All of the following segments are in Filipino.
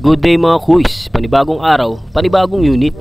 Good day mga kuys, panibagong araw, panibagong unit.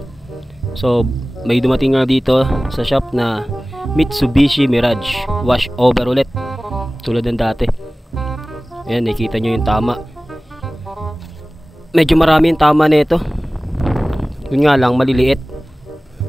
So, may dumating nga dito sa shop na Mitsubishi Mirage wash over ulit. Tulad ng dati. Ayan, nakikita nyo yung tama. Medyo marami yung tama nito. Yun nga lang, maliliit.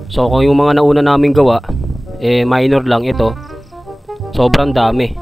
So, kung yung mga nauna namin gawa, eh minor lang ito. Sobrang dami.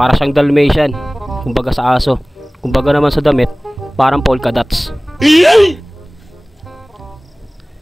Para siyang Dalmatian. Kumbaga sa aso. Kumbaga naman sa damit, parang polka dots.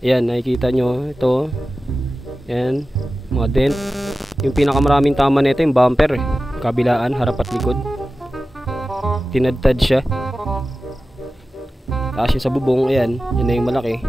Yan, nakikita nyo ito. Yan, mga dent. Yung pinakamaraming tama nito yung bumper. eh. Kabilaan, harap at likod. Tinadtad siya. Yung sa bubong, ayan, yun na yung malaki.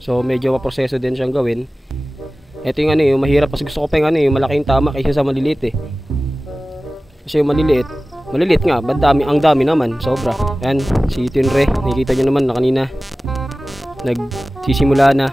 So medyo maproseso din siyang gawin. Ito yung ano, yung mahirap. Mas gusto ko pa yung ano, yung malaking tama kaysa sa maliliit eh. Kasi yung maliliit, maliliit nga, ba't dami, ang dami naman, sobra. Ayan, si Tinre, nakikita nyo naman na kanina, nagsisimula na.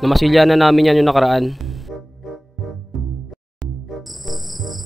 Namasilya na namin yan yung nakaraan.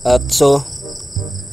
At so,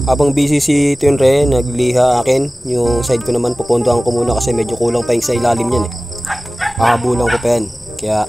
habang busy si Tinre, nagliha akin, yung side ko naman pupundoan ko muna kasi medyo kulang pa yung sa ilalim yan eh. Kakabulang ko pa yan. Kaya,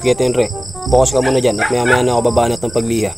sige Tinre, bukas ka muna dyan at maya maya na ako babanat ng pagliha.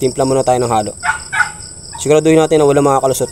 Timpla muna tayo ng halo. Siguraduhin natin na wala mga kalusot.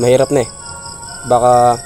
Mahirap na eh. Baka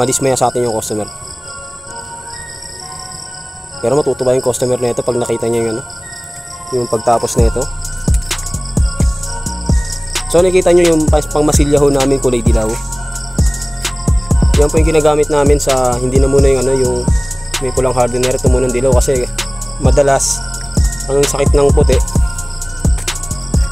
madismaya sa atin yung customer. Pero matutuwa yung customer na ito pag nakita niya yung ano, yung pagtapos na ito. So nakita nyo yung pang- pangmasilya ho namin kulay dilaw. Yan po yung ginagamit namin sa hindi na muna yung ano yung may pulang hardener ito muna dilaw kasi madalas ang sakit ng puti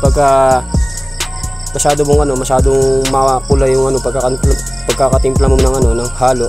pagka masyado mong ano masyadong mapula yung ano pagkakatimpla, pagkakatimpla mo ng ano ng halo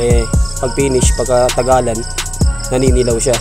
eh pag finish pagka tagalan naninilaw siya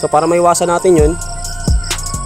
so para maiwasan natin yun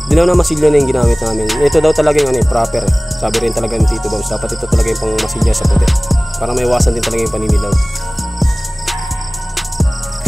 Dilaw na masilya na yung ginamit namin. Ito daw talaga yung ano, eh, proper. Sabi rin talaga ng Tito Bombs. Dapat ito talaga yung pang masilya sa puti. Para maiwasan din talaga yung paninilaw.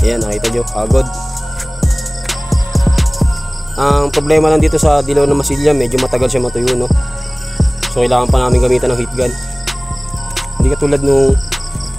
Ayan, nakita nyo. Agod. Ang problema lang dito sa dilaw na masilya, medyo matagal siya matuyo, no? So, kailangan pa namin gamitan ng heat gun. Hindi katulad nung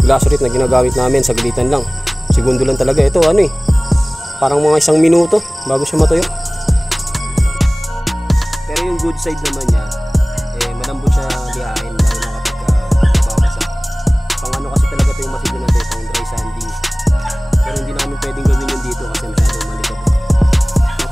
glacerate na ginagamit namin, sa gilitan lang. Segundo lang talaga. Ito, ano eh. Parang mga isang minuto bago siya matuyo. Pero yung good side naman niya,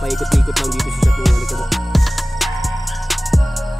Mapaikot-ikot lang dito sa shop yung malikab.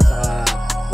Saka,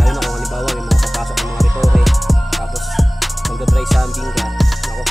lalo na kung halimbawa may mga papasok ng mga retore, tapos magda-dry sanding ka, nako,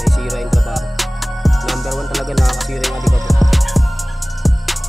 may sira yung trabaho. Number one talaga nakakasira yung alikab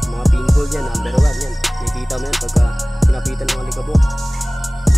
mga pinhole yan, number one yan. Nakikita mo yan pagka pinapitan ng alikabok.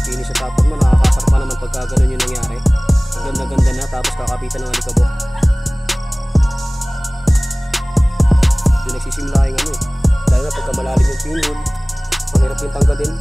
Finish sa tapon mo, nakakasar pa naman pagka ganun yung nangyari. Ang ganda-ganda na, tapos kakapitan ng alikabok. Doon nagsisimula yung ano. Dahil na pagka malalim yung pinhole, mahirap yung tanggalin.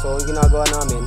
So, yung ginagawa namin,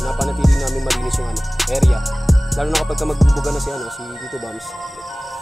pinapanatili namin malinis yung ano, area. Lalo na kapag ka magbubuga na si ano, si Tito Bams,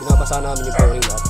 pinapasa namin yung flooring lahat.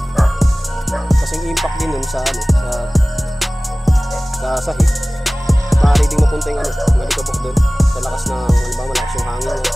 Kasi yung impact din nun sa ano, sa sa sahig. Maaari ding mapunta yung ano, malikabok doon. Sa lakas ng, ba, malakas yung hangin niya.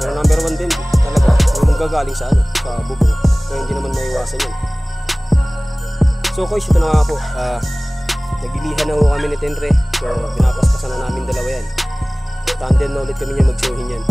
Pero number one din talaga, yung gagaling sa ano, sa bubong. Kaya hindi naman maiwasan yun. So, guys, ito na nga po. Ah, nagilihan na ho kami ni Tenre. So, binapaspasan na namin dalawa yan. Tandem na ulit kami niya magsuhin yan.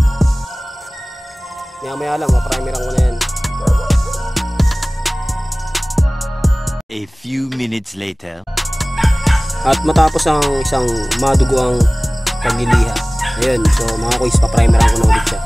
Maya maya lang, maprimeran ko na yan. A few minutes later. At matapos ang isang madugo ang pagiliha. Ayun, so mga kuis, pa-primeran ko na ulit siya.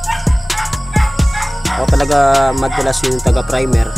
Ako talaga madalas yung taga-primer.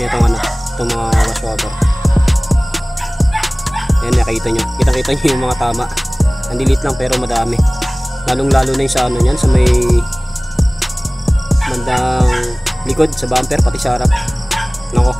Itong ano, itong mga washover. Ayan, nakita nyo. Kitang-kita nyo yung mga tama. Ang lilit lang pero madami. Lalong-lalo na yung sa ano yan, sa may mandang likod, sa bumper, pati sa harap. Nako,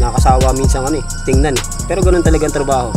nakakasawa minsan ano eh, tingnan eh. Pero ganun talaga ang trabaho.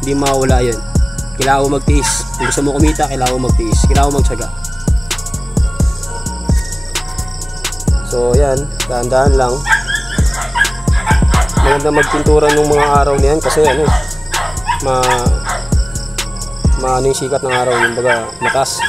Hindi mawawala yun. Kailangan mo magtiis. Kung gusto mo kumita, kailangan mo magtiis. Kailangan mo magsaga. So, yan. Dahan-dahan lang. maganda magpintura ng mga araw na yan kasi ano, ma maano yung sikat ng araw, yung baga matas.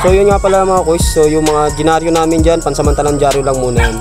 So yun nga pala mga kuys, so yung mga ginaryo namin dyan, pansamantalang dyaryo lang muna yan.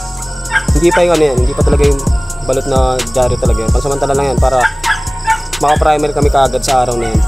Hindi pa yung ano yan, hindi pa talaga yung balot na dyaryo talaga yan. Pansamantala lang yan para maka-primer kami kaagad sa araw na yan.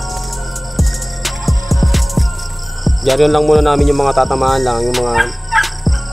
Dyaryo lang muna namin yung mga tatamaan lang, yung mga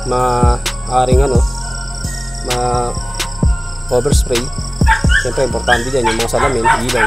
maaring ano, ma overspray. Siyempre, importante din yung mga salamin, ilaw.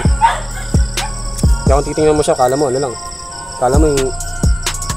Kaya kung titingnan mo siya, kala mo ano lang. Kala mo yung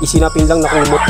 isinapin lang na kumot.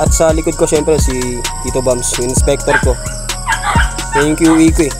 At sa likod ko syempre si Tito Bams, yung inspector ko. Yan yung QE ko eh.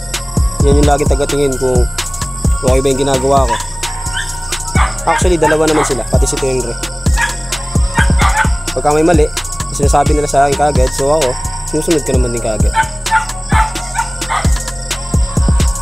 Yan yung lagi tagatingin kung okay ba yung ginagawa ko. Actually, dalawa naman sila, pati si Tenre. Pagka may mali, sinasabi nila sa akin kagad, so ako, sinusunod ko naman din kagad.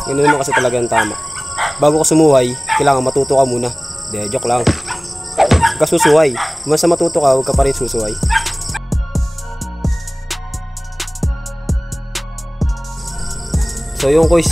Yun naman kasi talaga ang tama. Bago ka sumuhay, kailangan matuto ka muna. De, joke lang. Huwag ka susuway. Basta matuto ka, huwag ka pa rin susuway. So yung quiz,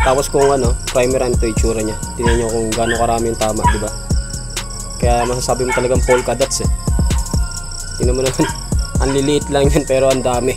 tapos kung ano, primer ano ito itsura niya. Tingnan niyo kung gaano karami yung tama, di ba? Kaya masasabi mo talagang polka dots eh. Tingnan mo naman, ang liliit lang yan pero ang dami.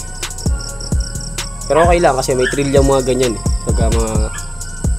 Pero okay lang kasi may trillion mga ganyan eh. Pagka mga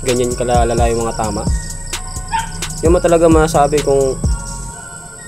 ganyan kalalala yung mga tama. Yung mo talaga masasabi kung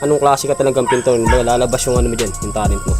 anong klase ka talagang pintor. Ba, lalabas yung ano mo dyan, yung talent mo.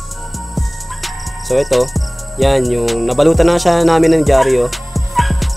So ito, yan yung nabalutan na siya namin ng dyaryo.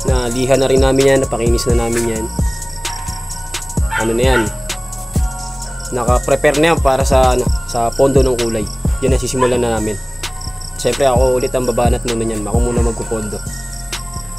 Na liha na rin namin yan, napakinis na namin yan. Ano na yan? Naka-prepare na yan para sa ano, sa pondo ng kulay. Yan ang sisimulan na namin. Siyempre ako ulit ang babanat muna niyan. Ako muna magpupondo.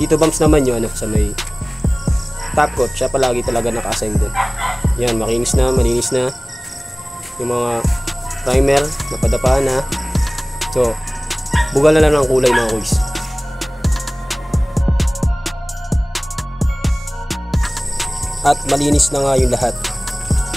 Dito bumps naman yun ano, sa may top coat. Siya palagi talaga naka-assign dun. Yan, makinis na, malinis na. Yung mga primer, napadapa na. So, bugal na lang ng kulay mga kuys. At malinis na nga yung lahat.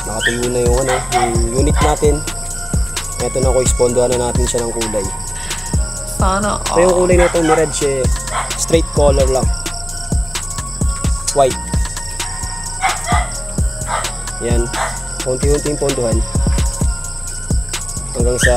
Nakatuyo na yung ano, yung unit natin. Ito na kuys, pondohan na natin siya ng kulay. Sana So yung kulay na itong Mirage eh, straight color lang. White. Yan. Unti-unti yung ponduhan. Hanggang sa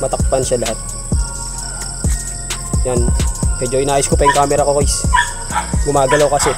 matakpan siya lahat. Yan. Medyo inayos ko pa yung camera ko guys. Gumagalaw kasi.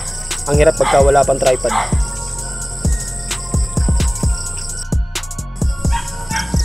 Ang hirap pagka wala pang tripod.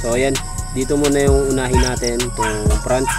So ayan, dito muna yung unahin natin itong front.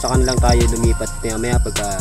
Saka lang tayo lumipat maya maya pagka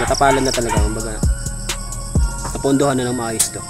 natapalan na talaga. Kumbaga, napondohan na ng maayos to.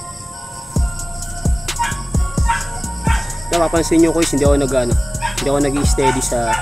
Napapansin nyo guys, hindi ako nag ano, hindi ako nag-steady sa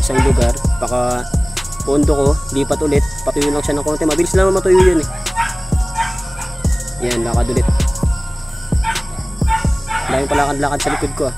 isang lugar. Baka pondo ko, lipat ulit, patuyo lang siya ng konti. Mabilis lang matuyo yun eh. Yan, lakad ulit. Dahil pala lakad sa likod ko ah.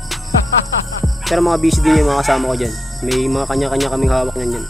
Pero mga busy din yung mga kasama ko dyan. May mga kanya-kanya kaming hawak niyan dyan.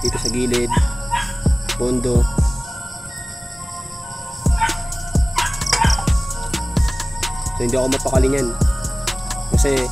Dito sa gilid. Pondo. So hindi ako mapakali niyan. Kasi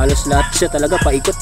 halos lahat siya talaga paikot.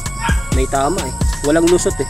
May tama eh. Walang lusot eh.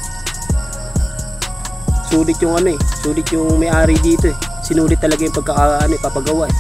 Sulit yung ano eh. Sulit yung may-ari dito eh. Sinulit talaga yung pagkakaano eh, papagawa eh.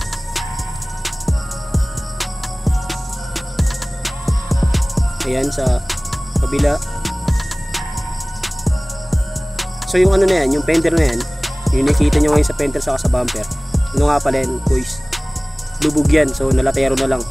Ayan sa kabila. So yung ano na yan, yung fender na yan, yung nakita nyo ngayon sa fender saka sa bumper. Ano nga pala yan, boys? Lubog yan, so nalatero na lang.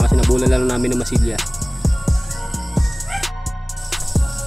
Kasi nabulan lang namin ng masilya.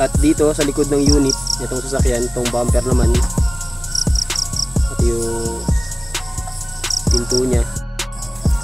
At dito sa likod ng unit, itong sasakyan, itong bumper naman,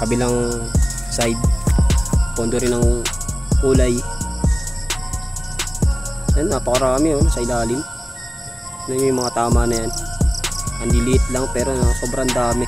kabilang side, pondo rin ng kulay. Yan, napakarami oh, sa ilalim. Yan yung mga tama na yan. Ang liliit lang pero no, sobrang dami.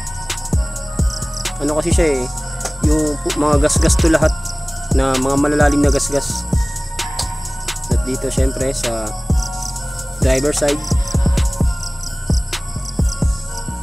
Ano kasi siya eh, yung mga gasgas to lahat na mga malalalim na gasgas. At dito syempre sa driver side.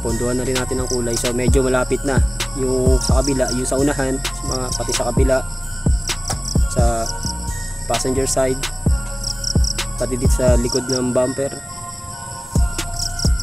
ponduhan na rin natin ng kulay so medyo malapit na yung sa kabila yung sa unahan mga, pati sa kabila sa passenger side pati dito sa likod ng bumper.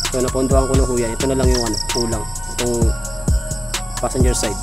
So naponduhan ko na yan. Ito na lang yung ano kulang. Itong passenger side.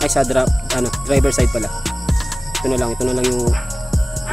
Ay sa drop ano driver side pala. Ito na lang ito na lang yung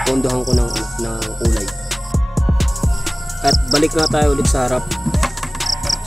pondohan ko ng ano, ng kulay. At balik nga tayo ulit sa harap.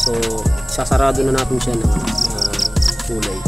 So sasarado na natin siya ng uh, kulay.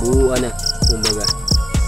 Buuan na kumbaga.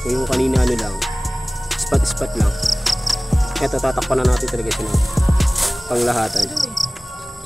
Kung yung kanina ano lang spot spot lang. Eto tatakpan na natin talaga siya ng panglahatan.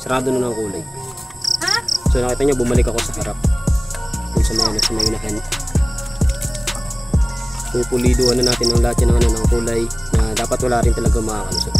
Sarado na ng kulay. So nakita niyo bumalik ako sa harap. Kung sa may ano sa may unahan pupuliduan na natin ang lahat yan ng, ano, ng kulay na dapat wala rin talaga makakalusot.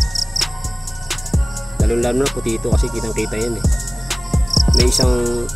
Lalo lalo na puti ito kasi kitang kita yan eh may isang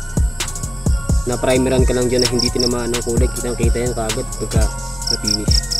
na primeran ka lang dyan na hindi tinamaan ng kulay. Kitang kita yan kagad pagka na finish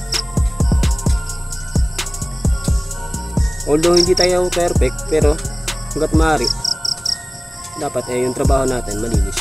although hindi tayo perfect pero hanggat maaari dapat eh yung trabaho natin malinis.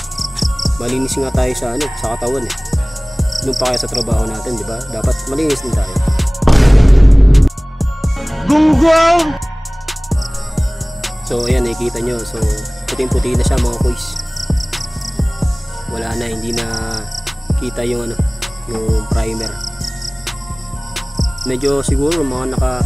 Malinis nga tayo sa ano sa katawan eh. Doon pa kaya sa trabaho natin di ba? Dapat malinis din tayo. So ayan nakikita nyo. So puting puti na siya mga kuys. Wala na hindi na kita yung ano Yung primer. Medyo siguro mga naka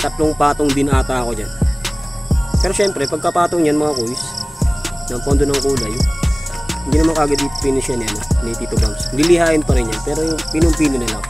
Tatlong patong din ata ako dyan. Pero syempre pagkapatong yan mga kuys Ng pondo ng kulay Hindi naman kagad finish yan yan Ni Tito Bams Lilihain pa rin yan Pero yung pinong-pino na lang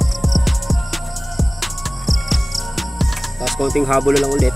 Tapos konting habol lang ulit.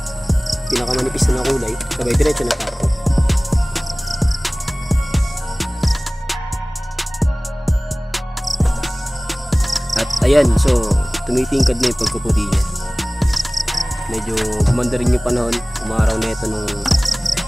Pinakamanipis na ng kulay sabay diretso na tapo ayan so tumitingkad na yung pagkaputi niya. Medyo gumanda rin yung panahon umaraw na ito nung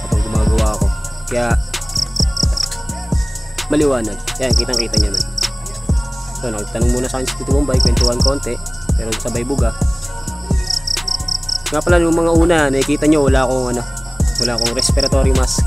habang gumagawa ako. Kaya maliwanag. Yan kitang kita niya man so nagtanong muna sa akin si Tito Bombay kwentuhan konti pero sabay buga. Nga pala yung mga una, nakikita nyo wala akong ano, wala akong respiratory mask.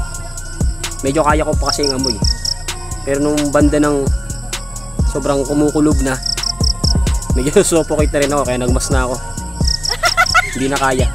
Medyo kaya ko pa kasi yung amoy. Pero nung banda ng sobrang kumukulob na, medyo suffocate na rin ako kaya nagmas na ako. Hindi na kaya.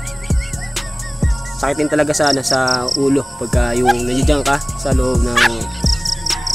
Sakit din talaga sa, ano, sa ulo pagka yung nandiyan ka sa loob ng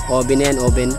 oven yan, oven.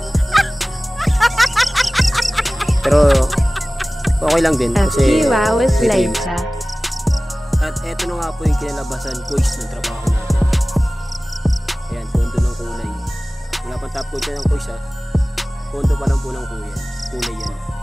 Pero okay lang din A kasi may time. At eto na nga po yung kinalabasan quiz ng trabaho natin. Ayan, pondo ng kulay. Wala pang top coat yan ng quiz ha. Pondo pa lang po ng kulay. Kulay. Yan.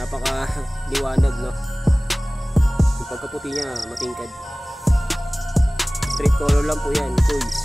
Napaka liwanag no. Yung pagkaputi niya matingkad. Straight color lang po yan, quiz.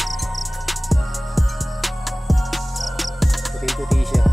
Puting-puti siya.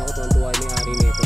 Naku, tuwan-tuwa yung may-ari nito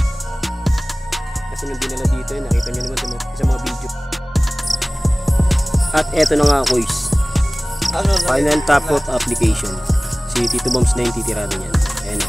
kasi nung dinala dito yun, nakita nyo naman sa mga, sa mga video. At eto na nga quiz. Final top coat application. Si Tito Bombs na yung titirado niyan. Ayan na.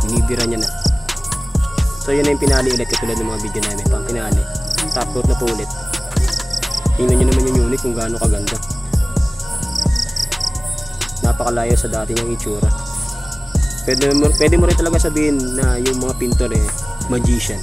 Binibira niya na. So yun na yung pinali ulit katulad ng mga video namin. Pang pinali. Top coat na po ulit. Tingnan nyo naman yung unit kung gaano kaganda. Napakalayo sa dati niyang itsura. Pwede mo, pwede mo rin talaga sabihin na yung mga pintor eh, magician.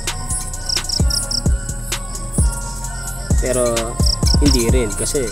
pero hindi rin kasi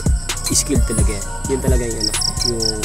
skill talaga yan. yun talaga yung ano yung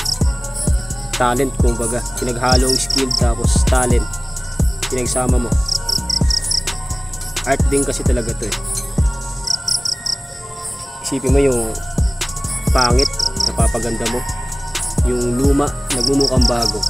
talent kumbaga pinaghalong skill tapos talent pinagsama mo art din kasi talaga to eh. Isipin mo yung pangit napapaganda mo. Yung luma nagmumukhang bago.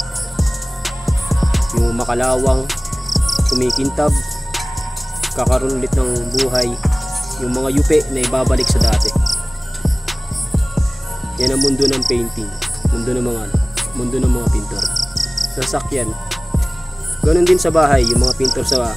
Yung makalawang kumikintab kakaroon ulit ng buhay. Yung mga yupe na ibabalik sa dati. Yan ang mundo ng painting. Mundo ng mga ano, mundo ng mga pintor. Sasakyan. Ganun din sa bahay yung mga pintor sa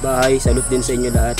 bahay salute din sa inyo lahat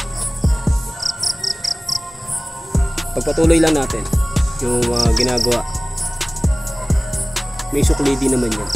pagpatuloy lang natin yung mga ginagawa may sukli din naman yan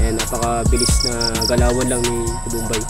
Ayan, napakabilis na galawan lang ni Bombay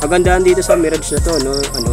kagandahan dito sa Mirage na to no ano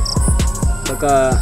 pagka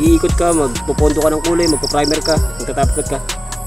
iikot ka, magpupondo ka ng kulay, magpa-primer ka, magtatap coat ka.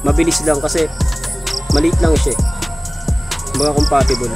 Mabilis lang kasi maliit lang siya. eh. Mga compatible.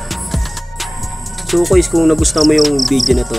So guys, kung nagustuhan mo yung video na to,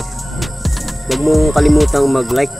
huwag mong kalimutang mag-like,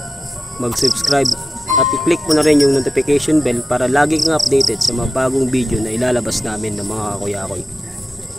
mag-subscribe, at i-click mo na rin yung notification bell para lagi kang updated sa mga bagong video na ilalabas namin ng mga kakuya-koy.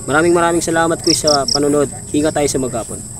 Maraming maraming salamat ko sa panonood. Ingat tayo sa maghapon.